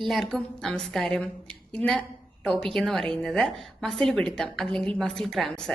എല്ലാവർക്കും നമസ്കാരം. ഇന്ന് ടോപ്പിക് എന്ന് പറയുന്നത് മസിൽ പിടുത്തം അല്ലെങ്കിൽ മസിൽ ക്രാംസ്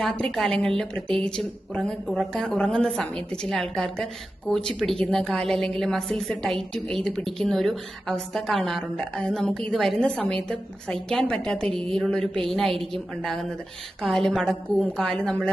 രാത്രി കാലങ്ങളിൽ പ്രത്യേകിച്ചും ഉറങ്ങ ഉറക്ക ഉറങ്ങുന്ന സമയത്ത് ചില ആൾക്കാർക്ക് കോച്ചി പിടിക്കുന്ന കാൽ അല്ലെങ്കിൽ മസിൽസ് ടൈറ്റും ചെയ്ത് പിടിക്കുന്ന ഒരു അവസ്ഥ കാണാറുണ്ട്. അത് നമുക്ക് ഇത് വരുന്ന സമയത്ത് സഹിക്കാൻ പറ്റാത്ത രീതിയിലുള്ള ഒരു പെയിൻ ആയിരിക്കും ഉണ്ടാകുന്നത്. കാൽ മടക്കവും കാൽ നമ്മൾ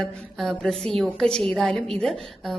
പ്രസ് ചെയ്യുകയും ഒക്കെ ചെയ്താലും ഇത്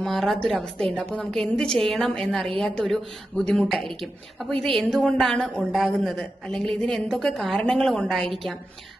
മാറാത്തൊരവസ്ഥയുണ്ട് അപ്പോൾ നമുക്ക് എന്ത് ചെയ്യണം എന്നറിയാത്ത ഒരു ബുദ്ധിമുട്ടായിരിക്കും. അപ്പോൾ ഇത് എന്തുകൊണ്ടാണ് ഉണ്ടാകുന്നത്? അല്ലെങ്കിൽ ഇതിന് എന്തൊക്കെ കാരണങ്ങൾ ഉണ്ടായിരിക്കാം.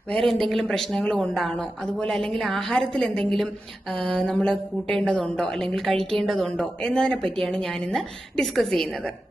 വേറെ എന്തെങ്കിലും പ്രശ്നങ്ങൾ കൊണ്ടാണോ അതുപോലെ അല്ലെങ്കിൽ ആഹാരത്തിൽ എന്തെങ്കിലും നമ്മൾ കൂട്ടേണ്ടതുണ്ടോ? അല്ലെങ്കിൽ കഴിക്കേണ്ടതുണ്ടോ? എന്നതിനെ പറ്റിയാണ് ഞാനിന്ന് ഡിസ്കസ് ചെയ്യുന്നത്.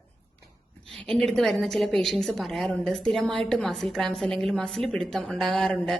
എന്റെ അടുത്ത് വരുന്ന ചില പേഷ്യൻസ് പറയാറുണ്ട് സ്ഥിരമായിട്ട് മസിൽ ക്രാംസ് അല്ലെങ്കിൽ മസിൽ പിടുത്തം ഉണ്ടാകാറുണ്ട്.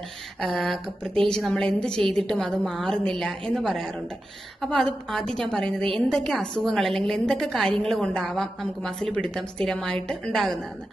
പ്രത്യേകിച്ച് നമ്മൾ എന്ത് ചെയ്തിട്ടും അത് മാറുന്നില്ല എന്ന് പറയാറുണ്ട്. അപ്പോൾ അത് ആദ്യം ഞാൻ പറയുന്നത് എന്തൊക്കെ അസുഖങ്ങൾ അല്ലെങ്കിൽ എന്തൊക്കെ കാര്യങ്ങൾ കൊണ്ടാവാം നമുക്ക് മസിൽ പിടുത്തം സ്ഥിരമായിട്ട് ഉണ്ടാകുന്നതെന്ന്.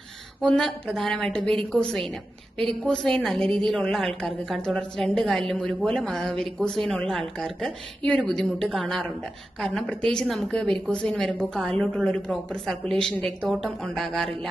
ഒന്ന് പ്രധാനമായിട്ട് വെരിക്കോസ് വെയിൻ. വെരിക്കോസ് വെയിൻ നല്ല രീതിയിലുള്ള ആൾക്കാർക്ക് തുടർച്ച രണ്ട് കാലിലും ഒരുപോലെ വെരിക്കോസ് വെയിൻ ഉള്ള ആൾക്കാർക്ക് ഈ ഒരു ബുദ്ധിമുട്ട് കാണാറുണ്ട്. കാരണം പ്രത്യേകിച്ച് നമുക്ക് വെരിക്കോസ് വെയിൻ വരുമ്പോൾ കാലിലോട്ടുള്ള ഒരു പ്രോപ്പർ സർക്കുലേഷൻ രക്തോട്ടം ഉണ്ടാകാറില്ല.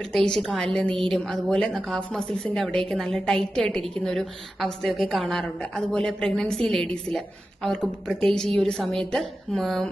പ്രത്യേകിച്ച് കാലിൽ നീരും അതുപോലെ കാഫ് മസിൽസിന്റെ അവിടെയൊക്കെ നല്ല ടൈറ്റ് ആയിട്ടിരിക്കുന്ന ഒരു അവസ്ഥയൊക്കെ കാണാറുണ്ട്. അതുപോലെ പ്രഗ്നൻസി ലേഡീസിൽ അവർക്ക് പ്രത്യേകിച്ച് ഈ ഒരു സമയത്ത്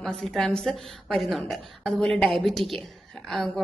മസിൽ ക്രാംസ് വരുന്നുണ്ട്. അതുപോലെ ഡയബറ്റിക്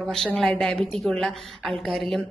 വർഷങ്ങളായി ഡയബറ്റിക് ഉള്ള ആൾക്കാരിലും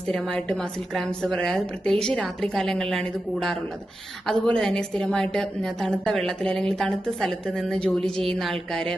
സ്ഥിരമായിട്ട് മസിൽ ക്രാംസ് പറയാതെ പ്രത്യേകിച്ച് രാത്രി കാലങ്ങളിലാണ് ഇത് കൂടാറുള്ളത്. അതുപോലെ തന്നെ സ്ഥിരമായിട്ട് തണുത്ത വെള്ളത്തിൽ അല്ലെങ്കിൽ തണുത്ത സ്ഥലത്ത് നിന്ന് ജോലി ചെയ്യുന്ന ആൾക്കാര്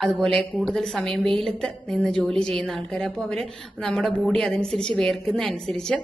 അതുപോലെ കൂടുതൽ സമയം വെയിലത്ത് നിന്ന് ജോലി ചെയ്യുന്ന ആൾക്കാർ അപ്പോൾ അവർ നമ്മുടെ ബോഡി അതനുസരിച്ച് വേർക്കുന്ന അനുസരിച്ച്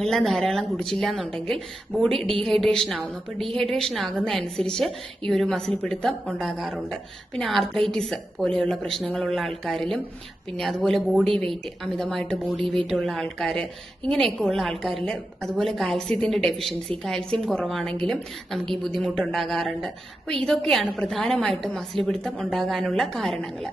വെള്ളം ധാരാളം കുടിച്ചില്ല എന്നുണ്ടെങ്കിൽ ബോഡി ഡീഹൈഡ്രേഷൻ ആവുന്നു. അപ്പോൾ ഡീഹൈഡ്രേഷൻ ആകുന്ന അനുസരിച്ച് ഈ ഒരു മസിൽ പിടുത്തം ഉണ്ടാകാറുണ്ട്. പിന്നെ ആർത്രൈറ്റിസ് പോലെയുള്ള പ്രശ്നങ്ങളുള്ള ആൾക്കാരിലും പിന്നെ അതുപോലെ ബോഡി വെയിറ്റ് അമിതമായിട്ട് ബോഡി വെയിറ്റ് ഉള്ള ആൾക്കാർ ഇങ്ങനെയൊക്കെ ഉള്ള ആൾക്കാരിൽ അതുപോലെ കാൽസ്യത്തിന്റെ ഡെഫിഷ്യൻസി കാൽസ്യം കുറവാണെങ്കിലും നമുക്ക് ഈ ബുദ്ധിമുട്ടുണ്ടാകാറുണ്ട്. അപ്പോൾ ഇതൊക്കെയാണ് പ്രധാനമായിട്ടും മസിൽ പിടുത്തം ഉണ്ടാകാനുള്ള കാരണങ്ങൾ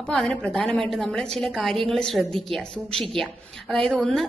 അപ്പോൾ അതിന് പ്രധാനമായിട്ട് നമ്മൾ ചില കാര്യങ്ങൾ ശ്രദ്ധിക്കുക സൂക്ഷിക്കുക. അതായത് ഒന്ന്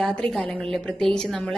രാത്രി കാലങ്ങളിൽ പ്രത്യേകിച്ച് നമ്മൾ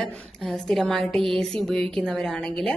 സ്ഥിരമായിട്ട് എ സി ഉപയോഗിക്കുന്നവരാണെങ്കിൽ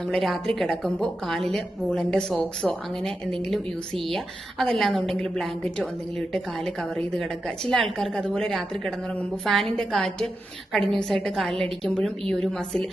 നമ്മൾ രാത്രി കിടക്കുമ്പോൾ കാലിൽ വൂളന്റെ സോക്സോ അങ്ങനെ എന്തെങ്കിലും യൂസ് ചെയ്യുക. അതല്ലാന്നുണ്ടെങ്കിൽ ബ്ലാങ്കറ്റോ എന്തെങ്കിലും ഇട്ട് കാൽ കവർ ചെയ്ത് കിടക്കുക. ചില ആൾക്കാർക്ക് അതുപോലെ രാത്രി കിടന്നുറങ്ങുമ്പോൾ ഫാനിന്റെ കാറ്റ് കണ്ടിന്യൂസ് ആയിട്ട് കാലിലടിക്കുമ്പോഴും ഈ ഒരു മസിൽ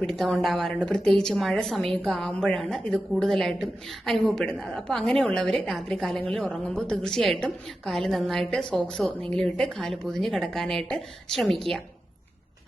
പിടുത്തം ഉണ്ടാവാറുണ്ട്. പ്രത്യേകിച്ച് മഴ സമയമൊക്കെ ആകുമ്പോഴാണ് ഇത് കൂടുതലായിട്ടും അനുഭവപ്പെടുന്നത്. അപ്പോൾ അങ്ങനെയുള്ളവർ രാത്രി കാലങ്ങളിൽ ഉറങ്ങുമ്പോൾ തീർച്ചയായിട്ടും കാൽ നന്നായിട്ട് സോക്സോ എന്തെങ്കിലും ഇട്ട് കാൽ പൊതിഞ്ഞ് കിടക്കാനായിട്ട് ശ്രമിക്കുക.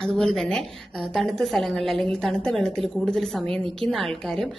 അതുപോലെ തന്നെ തണുത്ത സ്ഥലങ്ങളിൽ അല്ലെങ്കിൽ തണുത്ത വെള്ളത്തിൽ കൂടുതൽ സമയം നിൽക്കുന്ന ആൾക്കാരും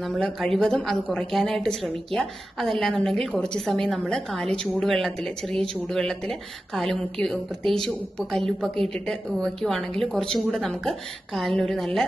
നമ്മൾ കഴിവതും അത് കുറയ്ക്കാനായിട്ട് ശ്രമിക്കുക. അതല്ലാന്നുണ്ടെങ്കിൽ കുറച്ച് സമയം നമ്മൾ കാൽ ചൂടുവെള്ളത്തിൽ ചെറിയ ചൂടുവെള്ളത്തിൽ കാൽ മുക്കി പ്രത്യേകിച്ച് ഉപ്പ് കല്ലുപ്പൊക്കെ ഇട്ടിട്ട് വയ്ക്കുവാണെങ്കിൽ കുറച്ചും കൂടെ നമുക്ക് കാലിനൊരു നല്ല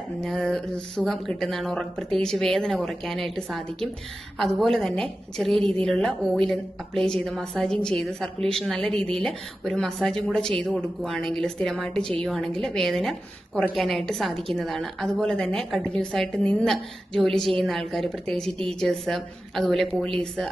സുഖം കിട്ടുന്നതാണ്. ഉറ- പ്രത്യേകിച്ച് വേദന കുറയ്ക്കാനായിട്ട് സാധിക്കും. അതുപോലെ തന്നെ ചെറിയ രീതിയിലുള്ള ഓയിൽ അപ്ലൈ ചെയ്ത് മസാജിങ് ചെയ്ത് സർക്കുലേഷൻ നല്ല രീതിയിൽ ഒരു മസാജും കൂടെ ചെയ്ത് കൊടുക്കുകയാണെങ്കിൽ സ്ഥിരമായിട്ട് ചെയ്യുവാണെങ്കിൽ വേദന കുറയ്ക്കാനായിട്ട് സാധിക്കുന്നതാണ്. അതുപോലെ തന്നെ കണ്ടിന്യൂസ് ആയിട്ട് നിന്ന് ജോലി ചെയ്യുന്ന ആൾക്കാർ പ്രത്യേകിച്ച് ടീച്ചേഴ്സ് അതുപോലെ പോലീസ്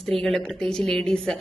സ്ത്രീകൾ പ്രത്യേകിച്ച് ലേഡീസ്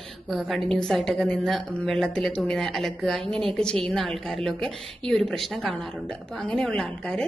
കണ്ടിന്യൂസ് ആയിട്ടൊക്കെ നിന്ന് വെള്ളത്തിൽ തുണി അലക്കുക ഇങ്ങനെയൊക്കെ ചെയ്യുന്ന ആൾക്കാരിലൊക്കെ ഈ ഒരു പ്രശ്നം കാണാറുണ്ട്. അപ്പോൾ അങ്ങനെയുള്ള ആൾക്കാർ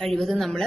കഴിവതും നമ്മൾ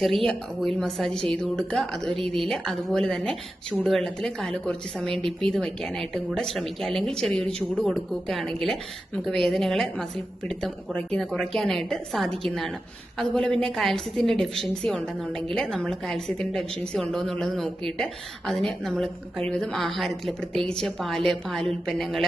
ചെറിയ ഓയിൽ മസാജ് ചെയ്തു കൊടുക്കുക. അത് രീതിയിൽ അതുപോലെ തന്നെ ചൂടുവെള്ളത്തിൽ കാൽ കുറച്ച് സമയം ഡിപ്പ് ചെയ്ത് വയ്ക്കാനായിട്ടും കൂടെ ശ്രമിക്കുക. അല്ലെങ്കിൽ ചെറിയൊരു ചൂട് കൊടുക്കുകയാണെങ്കിൽ നമുക്ക് വേദനകളെ മസിൽ പിടുത്തം കുറയ്ക്കുന്ന കുറയ്ക്കാനായിട്ട് സാധിക്കുന്നതാണ്. അതുപോലെ പിന്നെ കാൽസ്യത്തിന്റെ ഡെഫിഷ്യൻസി ഉണ്ടെന്നുണ്ടെങ്കിൽ നമ്മൾ കാൽസ്യത്തിന്റെ ഡെഫിഷ്യൻസി ഉണ്ടോ എന്നുള്ളത് നോക്കിയിട്ട് അതിന് നമ്മൾ കഴിവതും ആഹാരത്തിൽ പ്രത്യേകിച്ച് പാൽ പാലുൽപ്പന്നങ്ങൾ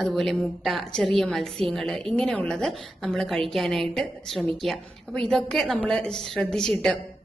അതുപോലെ മുട്ട ചെറിയ മത്സ്യങ്ങൾ ഇങ്ങനെയുള്ളത് നമ്മൾ കഴിക്കാനായിട്ട് ശ്രമിക്കുക. അപ്പോൾ ഇതൊക്കെ നമ്മൾ ശ്രദ്ധിച്ചിട്ട്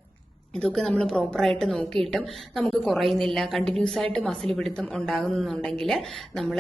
ഇതൊക്കെ നമ്മൾ പ്രോപ്പറായിട്ട് നോക്കിയിട്ടും നമുക്ക് കുറയുന്നില്ല. കണ്ടിന്യൂസ് ആയിട്ട് മസിൽ പിടുത്തം ഉണ്ടാകുന്നുണ്ടെങ്കിൽ നമ്മൾ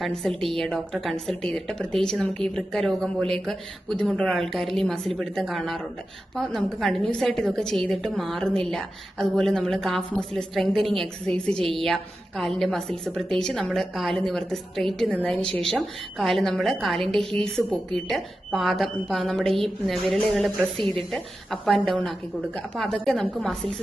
കൺസൾട്ട് ചെയ്യുക ഡോക്ടറെ കൺസൾട്ട് ചെയ്തിട്ട് പ്രത്യേകിച്ച് നമുക്ക് ഈ വൃക്ക രോഗം പോലെയൊക്കെ ബുദ്ധിമുട്ടുള്ള ആൾക്കാരിൽ ഈ മസിൽ പിടുത്തം കാണാറുണ്ട്. അപ്പോൾ നമുക്ക് കണ്ടിന്യൂസ് ആയിട്ട് ഇതൊക്കെ ചെയ്തിട്ട് മാറുന്നില്ല. അതുപോലെ നമ്മൾ കാഫ് മസിൽ സ്ട്രെങ്തനിങ് എക്സസൈസ് ചെയ്യുക കാലിന്റെ മസിൽസ് പ്രത്യേകിച്ച് നമ്മൾ കാൽ നിവർത്തി സ്ട്രെയിറ്റ് നിന്നതിന് ശേഷം കാൽ നമ്മൾ കാലിന്റെ ഹീൽസ് പൊക്കിയിട്ട് പാദം നമ്മുടെ ഈ വിരലുകൾ പ്രസ് ചെയ്തിട്ട് അപ്പ് ആൻഡ് ഡൗൺ ആക്കി കൊടുക്കുക. അപ്പോൾ അതൊക്കെ നമുക്ക് മസിൽസ്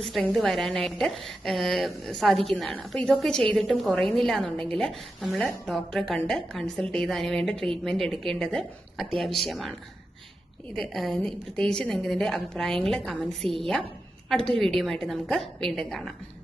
സ്ട്രെങ്ത് വരാനായിട്ട് സാധിക്കുന്നതാണ്. അപ്പോൾ ഇതൊക്കെ ചെയ്തിട്ടും കുറയുന്നില്ല എന്നുണ്ടെങ്കിൽ നമ്മൾ ഡോക്ടറെ കണ്ട് കൺസൾട്ട് ചെയ്ത് അതിന് വേണ്ട ട്രീറ്റ്മെന്റ് എടുക്കേണ്ടത് അത്യാവശ്യമാണ്. ഇത് പ്രത്യേകിച്ച് ഇതിന്റെ അഭിപ്രായങ്ങൾ കമന്റ്സ് ചെയ്യുക. അടുത്തൊരു വീഡിയോ ആയിട്ട് നമുക്ക് വീണ്ടും കാണാം.